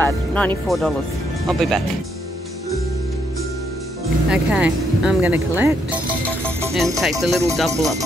bad. $94. I'll be back. Okay, I'm going to collect and take the little double up.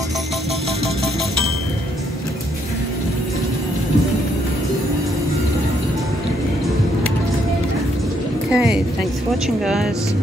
Okay, thanks for watching guys.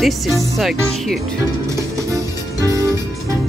This is so cute.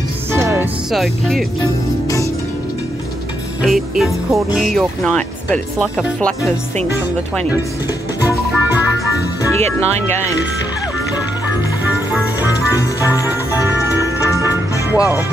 So, so cute. It is called New York Nights, but it's like a Fluckers thing from the 20s. You get nine games. Whoa.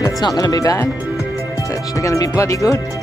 That's not going to be bad. It's actually going to be bloody good.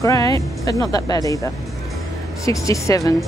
Great, but not that bad either. 67.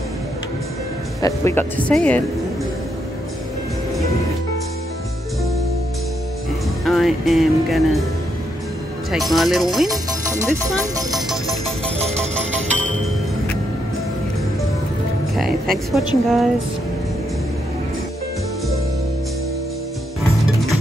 But we got to see it. I am gonna take my little win from this one. Okay, thanks for watching guys.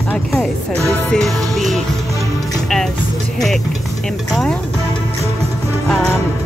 Okay, so this is the Aztec Empire.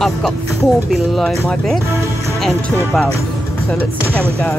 I've got four below my bed and two above. So let's see how we go.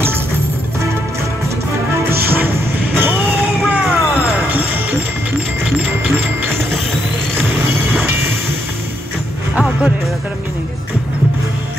Oh, got it. I got a mini.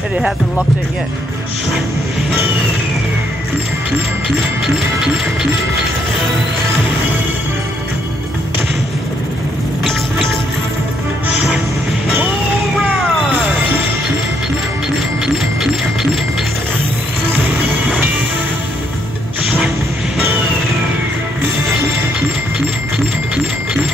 But it hasn't locked it yet.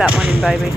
That one in, baby.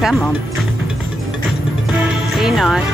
Come on. Be nice.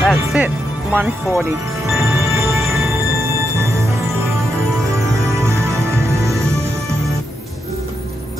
That's it. 140.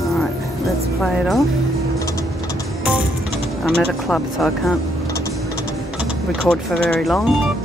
Alright, let's play it off. I'm at a club so I can't record for very long.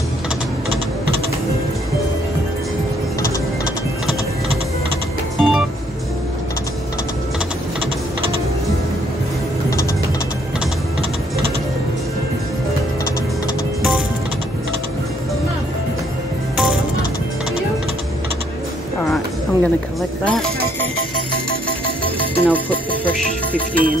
I'll put the fresh 50 in.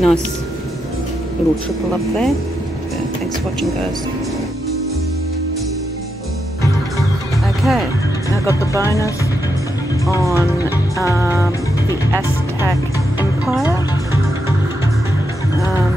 Nice little triple up there. Yeah, thanks for watching guys. Okay, I got the bonus on um, the Aztec Empire. Um,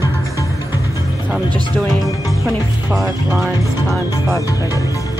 so I'm just doing 25 lines times 5 credits.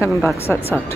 Seven bucks, that sucked.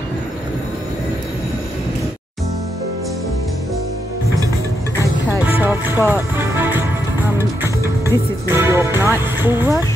Okay, so I've got, um, this is New York Night Bull Rush.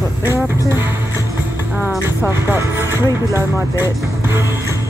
What they're up to. Um, so I've got three below my bet,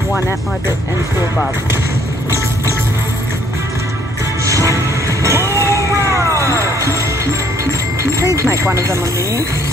one at my bet, and two above. Please make one of them on the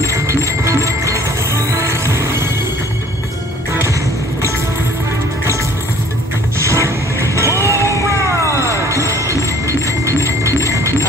I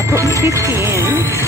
put 50 in.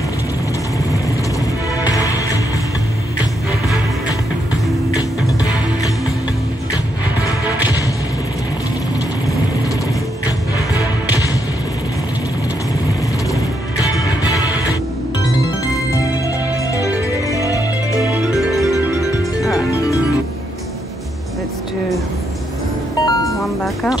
Back up.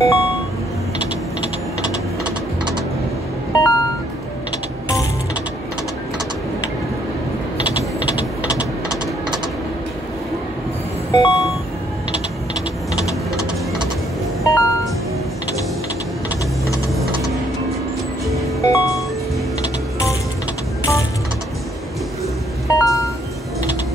Alright, let's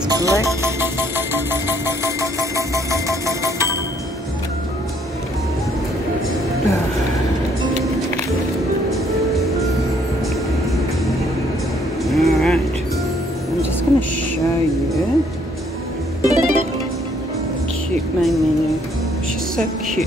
I'm just going to show you cute main menu. She's so cute.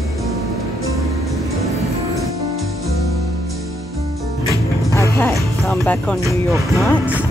Okay, so I'm back on New York nights.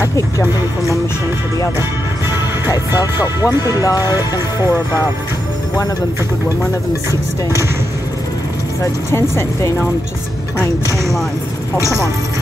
I keep jumping from one machine to the other. Okay, so I've got one below and four above. One of them's a good one, one of them's 16. So 10 cent Dino, I'm just playing 10 lines. Oh, come on.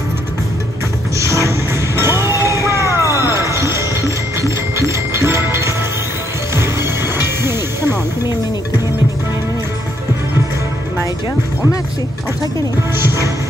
Come on, give me a mini, give me a mini, give me a mini. Major or maxi, I'll take any.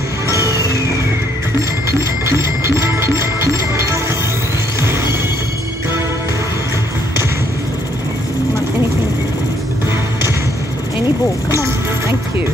Come on. Thank you.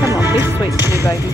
Come on, be sweet to me, baby.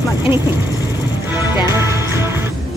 Come on, anything. Damn it.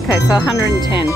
Okay, so 110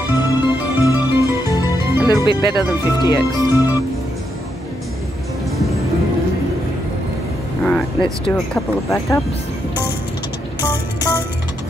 a little bit better than 50x. Let's do a couple of backups.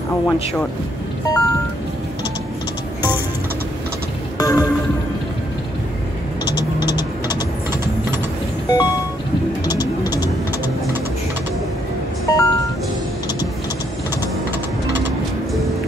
Oh, one short.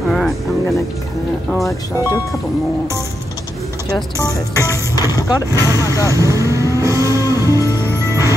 Alright, I'm gonna cut, oh actually I'll do a couple more. Just in case. Got it, oh my god.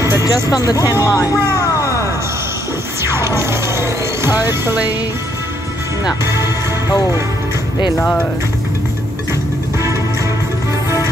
But just on the 10 line. Hopefully, no. Oh, they're low.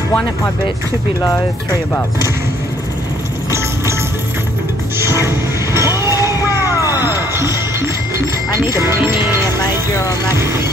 One at my bed, two below, three above. I need a mini, a major, or a maxi.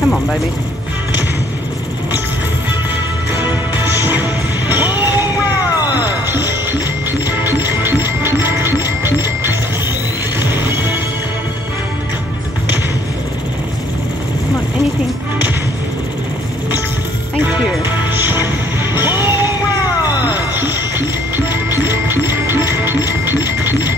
Come on, baby.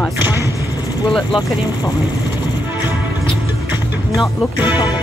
Nice one. Will it lock it in for me? Not looking for me.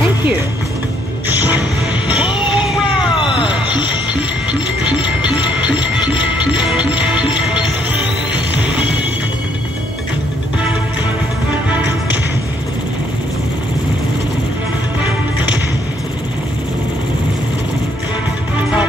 Thank you.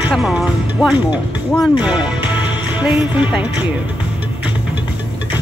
Come on. One more. One more. Please and thank you.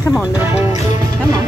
Come on, little ball. Come on.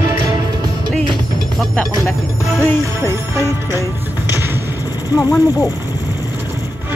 Please. Lock that one back in. Please, please, please, please. Come on, one more ball.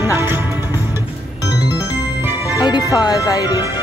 No. 85, 80.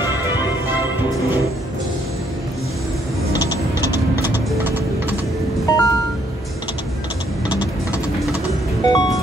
All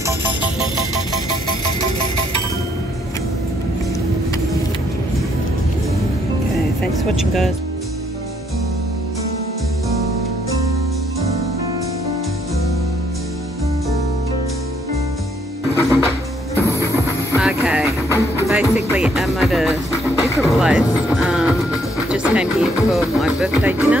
birthday dinner.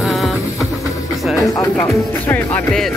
Um, so I've got three at my bed,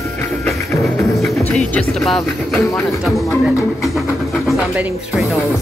two just above, and one at double my bed. So I'm betting three dollars.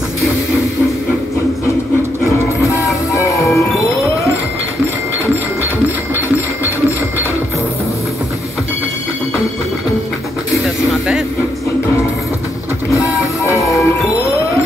That's my bet.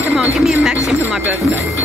Come on, give me a maxi for my birthday.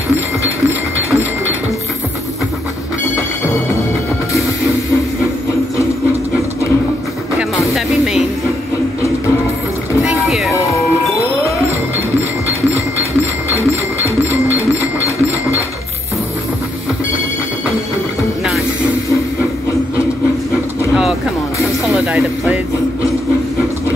Don't be mean.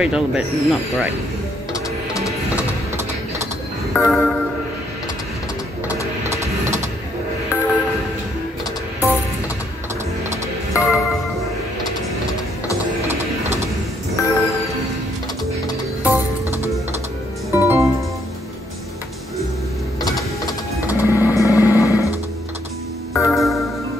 On a $3 bet, not great.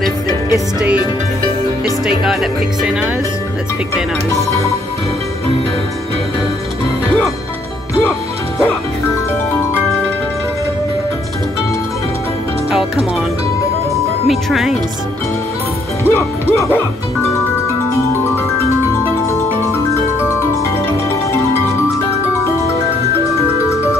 Is the SD SD guy that picks their nose? Let's pick their nose. Oh, come on. Me trains.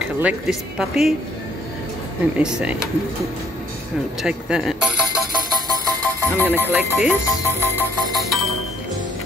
Collect this puppy. Let me see. I'll take that. I'm going to collect this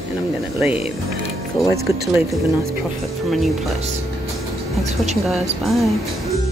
and I'm going to leave. It's always good to leave with a nice profit from a new place. Thanks for watching guys. Bye.